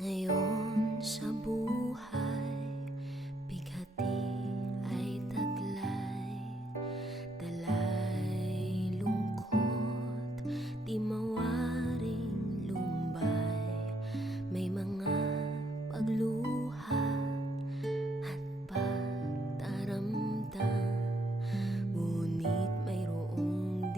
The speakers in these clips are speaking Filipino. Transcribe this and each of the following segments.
的忧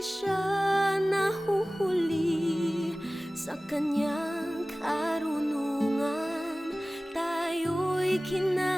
siya nahuhuli sa kanyang karunungan. Tayo'y kinakailangan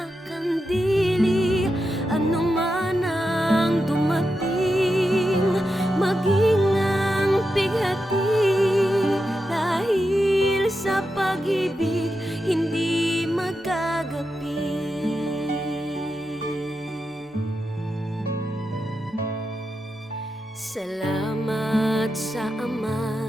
Salamat sa Ama,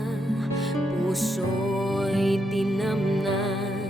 puso'y tinamnan.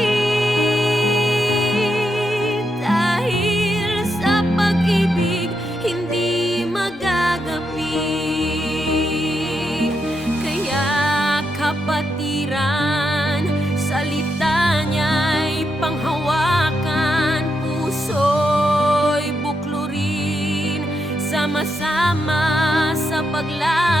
sumasama sa paglaban.